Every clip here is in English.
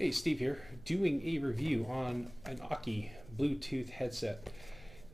Hey, Steve here, doing a review on an Aukey Bluetooth headset.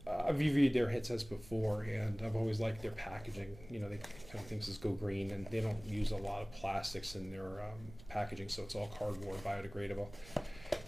Uh, I've reviewed their headsets before, and I've always liked their packaging. You know, they kind of things as go green, and they don't use a lot of plastics in their um, packaging, so it's all cardboard, biodegradable,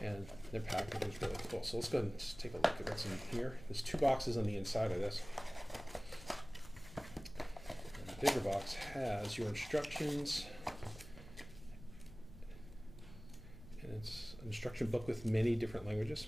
and their packaging is really cool. So let's go and take a look at what's in here. There's two boxes on the inside of this. And the bigger box has your instructions, it's an instruction book with many different languages.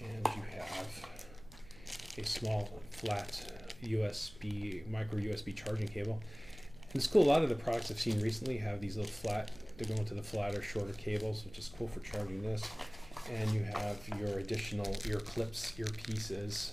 And you have a small flat USB, micro USB charging cable. And it's cool, a lot of the products I've seen recently have these little flat, they go into the flatter, shorter cables, which is cool for charging this. And you have your additional ear clips, earpieces,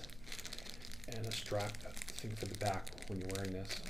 and a strap thing for the back when you're wearing this.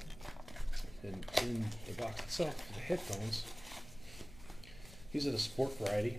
And in the box itself, the headphones, these are the sport variety.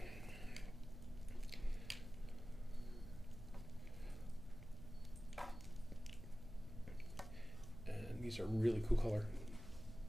And these are really cool color.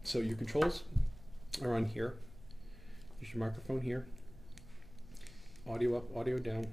So your controls are on here. There's your microphone here. Audio up, audio down.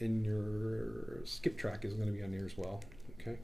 And your skip track is going to be on here as well. Okay.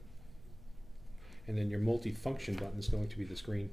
And then your multi-function button is going to be this green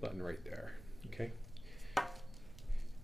button right there. Okay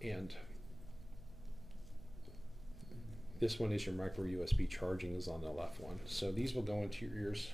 and this one is your micro USB charging is on the left one. So these will go into your ears.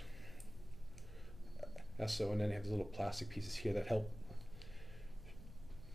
Uh, so, and then you have these little plastic pieces here that help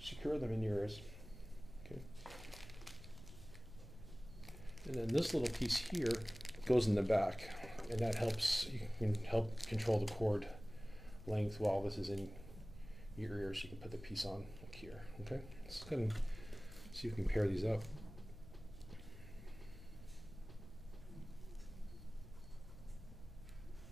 secure them in your ears. Okay. And then this little piece here goes in the back, and that helps you can help control the cord length while this is in your ears. You can put the piece on here. Okay. And see if we can pair these up.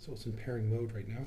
So it's in pairing mode right now.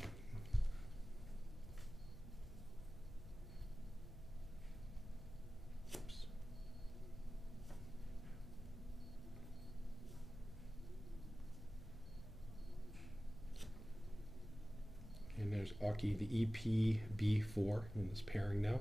And there's Aukey, the EP-B4 in this pairing now.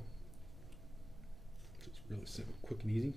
So it's really simple, quick and easy.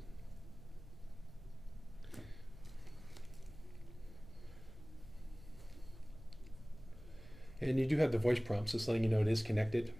And you do have the voice prompts, just letting you know it is connected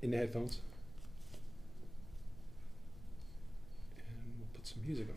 in the headphones. And we'll put some music on.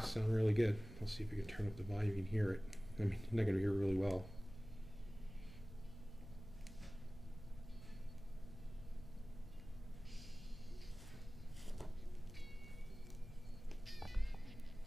These sound really good. I'll see if we can turn up the volume. You can hear it. I mean, you're not going to hear it really well.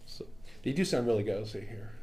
So they do sound really good. Let's see here.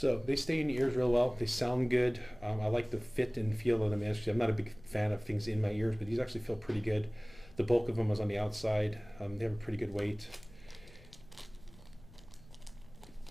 So they stay in your ears real well. They sound good. Um, I like the fit and feel of them. Actually, I'm not a big fan of things in my ears, but these actually feel pretty good. The bulk of them was on the outside. Um, they have a pretty good weight.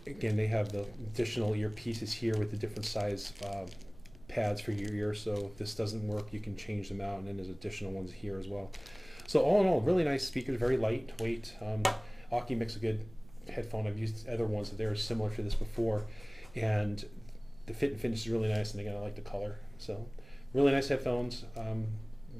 Again, they have the additional ear pieces here with the different size uh, pads for your ear. So if this doesn't work, you can change them out, and then there's additional ones here as well. So all in all, really nice speakers, very lightweight. Um, Aukey makes a good headphone. I've used other ones that are similar to this before and the fit and finish is really nice and again I like the color. So really nice headphones. Um,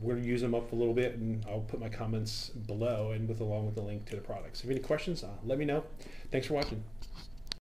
we're to use them up a little bit and I'll put my comments below and with along with the link to the products. If you have any questions uh, let me know. Thanks for watching